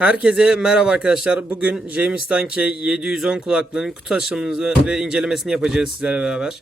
Herkese merhaba arkadaşlar. Bugün James Danke 710 kulaklığının kutu açılımını ve incelemesini yapacağız sizlerle beraber.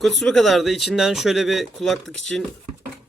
Kutusu bu kadardı. İçinden şöyle bir kulaklık için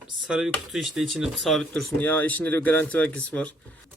sarı bir kutu işte içinde sabit dursun. Ya içinde de bir garanti belgesi var.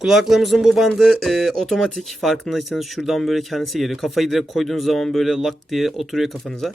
Kulaklığımızın bu bandı e, otomatik. Farkındaysanız şuradan böyle kendisi geliyor. Kafayı direkt koyduğunuz zaman böyle lak diye oturuyor kafanıza.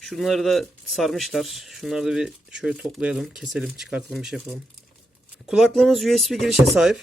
Şunları da sarmışlar. Şunları da bir şöyle toplayalım, keselim, çıkartalım bir şey yapalım. Kulaklığımız USB girişe sahip.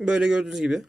Böyle gördüğünüz gibi.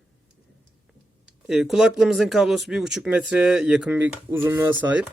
E, kulaklığımızın kablosu 1,5 metreye yakın bir uzunluğa sahip.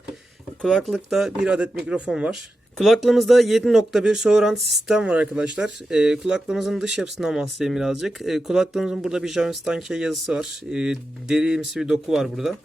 Kulaklıkta bir adet mikrofon var. Kulaklığımızda 7.1 surround sistem var arkadaşlar. Ee, kulaklığımızın dış yapısından bahsedeyim birazcık. Ee, kulaklığımızın burada bir James Danke yazısı var. Ee, derimsi bir doku var burada.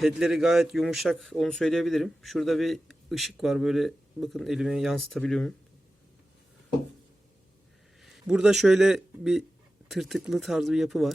Pedleri gayet yumuşak onu söyleyebilirim. Şurada bir ışık var böyle bakın elime yansıtabiliyor muyum? Burada şöyle bir tırtıklı tarzı bir yapı var.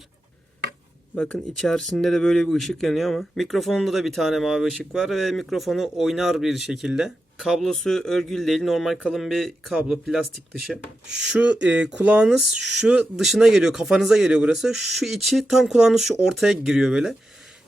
Bakın içerisinde de böyle bir ışık yanıyor ama mikrofonunda da bir tane mavi ışık var ve mikrofonu oynar bir şekilde. Kablosu örgülü değil normal kalın bir kablo plastik dışı. Şu e, kulağınız şu dışına geliyor kafanıza geliyor burası. Şu içi tam kulağınız şu ortaya giriyor böyle.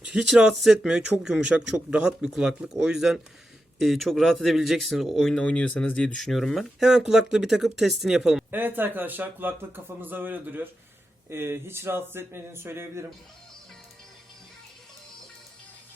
Hiç rahatsız etmiyor. Çok yumuşak çok rahat bir kulaklık. O yüzden e, çok rahat edebileceksiniz oyun oynuyorsanız diye düşünüyorum ben. Hemen kulaklığı bir takıp testini yapalım. Evet arkadaşlar kulaklık kafamızda böyle duruyor. E, hiç rahatsız etmediğini söyleyebilirim.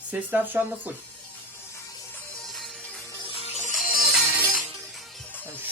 Sesler şu anda full.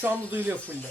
Şu anda duyuluyor fullde.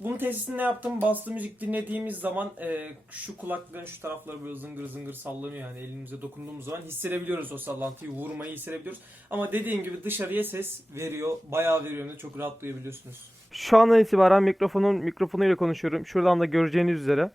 Bunun testini ne yaptım? Baslı müzik dinlediğimiz zaman e, şu kulaklığın şu tarafları böyle zıngır zıngır sallanıyor yani elimize dokunduğumuz zaman hissedebiliyoruz o sallantıyı, vurmayı hissedebiliyoruz. Ama dediğim gibi dışarıya ses veriyor, bayağı veriyor ve çok rahat duyabiliyorsunuz. Şu andan itibaren mikrofonun mikrofonuyla konuşuyorum. Şuradan da göreceğiniz üzere.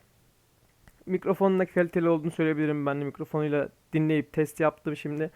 Mikrofonun da kaliteli olduğunu söyleyebilirim ben de mikrofonuyla dinleyip test yaptım şimdi.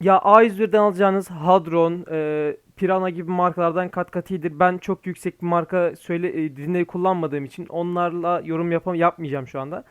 Ya A101'den alacağınız Hadron, e, Pirana gibi markalardan kat kat iyidir. Ben çok yüksek bir marka söyle e, dinleyi kullanmadığım için onlarla yorum yapam yapmayacağım şu anda.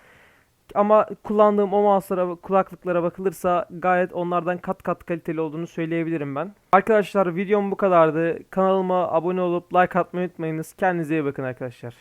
Ama kullandığım o mouse'lara, kulaklıklara bakılırsa gayet onlardan kat kat kaliteli olduğunu söyleyebilirim ben. Arkadaşlar videom bu kadardı. Kanalıma abone olup like atmayı unutmayınız. Kendinize iyi bakın arkadaşlar.